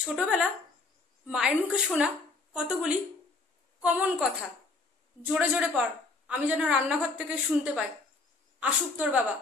ছোটবেলা মায়ের মুখে শোনা কতগুলি কমন কথা। জোরে জোরে পড় আমি যেন রান্নাঘর থেকে শুনতে পাই, আসুক তোর বাবা,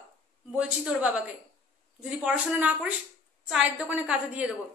বলছি তোর বাবাকে। যদি পড়াশোনা না করিস, চায়ের দোকানে কাজে দিয়ে দেবো।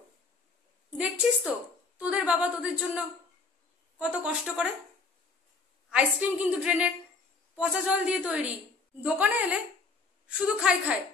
দেখছিস তো, তোদের বাবা তোদের জন্য কত কষ্ট করে? আইসক্রিম কিন্তু ড্রেনের পচা জল দিয়ে তৈরি। দোকানে এলে শুধু খাই খায়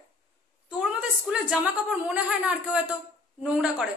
তোর মতো স্কুলের জামা কাপড় মনে হয় না আর কেউ এত নোংরা করে।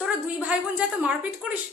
তোরা দুই ভাই বোন যে মারপিট করিস,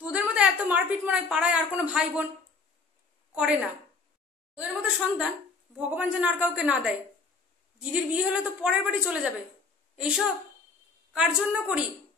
তোদের মধ্যে এত মারপিট মনে হয় পাড়ায় আর কোনো ভাই বোন করে না। তোদের মতো সন্তান ভগবান যেন আর কাউকে না দেয়। দিদির বিয়ে হলে তো পরের বাড়ি চলে যাবে। এইসব কার জন্য করি?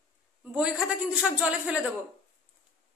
বই খাতা কিন্তু সব জলে ফেলে দেবো।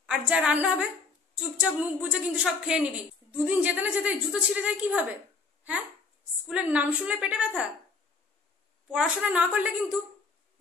আর যা রান্না হবে, চুপচাপ মুখ বুঝে কিন্তু সব খেয়ে নিবি। দুদিন যেতে না যেতে জুতো ছিঁড়ে যায় কীভাবে? হ্যাঁ? স্কুলের নাম শুনলে পেটে ব্যথা? পড়াশোনা না করলে কিন্তু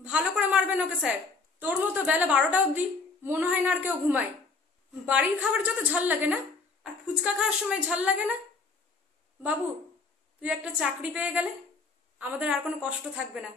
ভালো করে মারবেন ওকে স্যার। তোর মতো বেলা বারোটা অব্দি মনে হয় না আর কেউ ঘুমায়। বাড়ির খাবার যত ঝাল লাগে না, আর ফুচকা খাওয়ার সময় ঝাল লাগে না? বাবু, তুই একটা চাকরি পেয়ে গেলে আমাদের আর কোনো কষ্ট থাকবে না।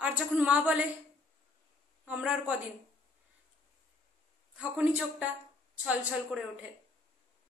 আর যখন মা বলে, আমরা আর কদিন? তখনই চোখটা ছলছল করে ওঠে।